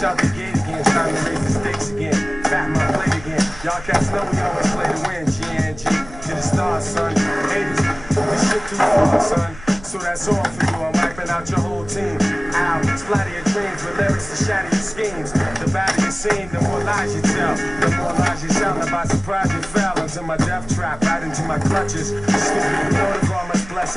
Shot the gate again, time to raise the stakes again. Fat my plate again. Y'all cats know we always play to win. G&G, to the stars, son. Haters, this shit too far, son. So that's all for you. I'm wiping out your whole team. Ow, splatter your dreams with lyrics to shatter your schemes. The badder you seem, the more lies you tell. The more lies you sound, about surprise you fell into my death trap, right into my clutches. Stupid all my bless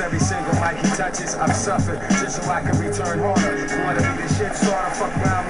every single mic he touches. I've suffered just so I can return harder. Wanna be the shit starter, fuck around.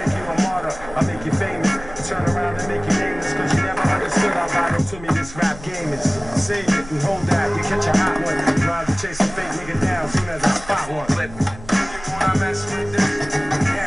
Hold that, you catch a hot one. Rhymes to chase a fake nigga down soon as I spot one. Flip. Wanna mess with.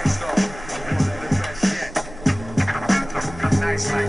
So. This business. Nice like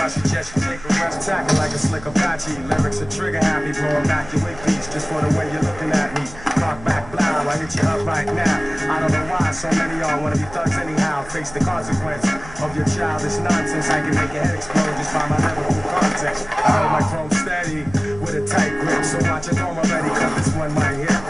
I suggest you take a rest, tackle like a slick Apache. Lyrics are trigger happy, blowing back your wig piece just for the way you're looking at me. Cock back, blow, I hit you up right now. I don't know why so many y'all wanna be thugs anyhow. Face the consequence of your childish nonsense. I can make your head explode just by my lyrical context. I hold my chrome steady with a tight grip, so watch it home already, cut this one right here.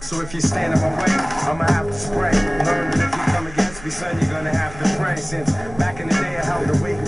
So if you stand in my way, I'ma have to spray. Learn that if you come against me, son, you're gonna have to pray. Since back in the day, I held the weight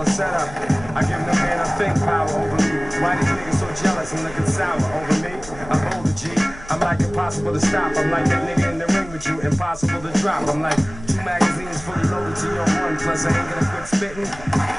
a setup. I give no man a think power over me. Why these niggas so jealous and looking sour over me? I'm older, G. I'm like impossible to stop. I'm like that nigga in the ring with you, impossible to drop. I'm like two magazines fully loaded to your one. Plus, I ain't gonna quit spitting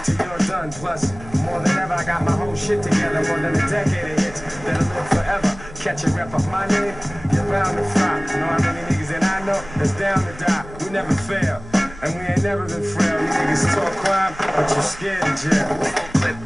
till you're done. Plus, more than ever, I got my whole shit together. More than a decade of hits that'll live forever. Catch a rep of my name, you're bound to fry. Know how many niggas that I know that's down to die. We never fail, and we ain't never been frail. You niggas talk crime, but you're scared of jail.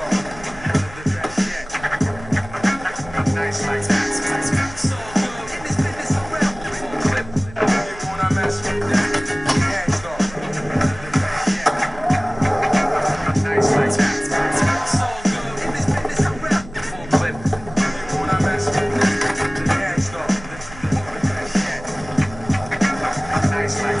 The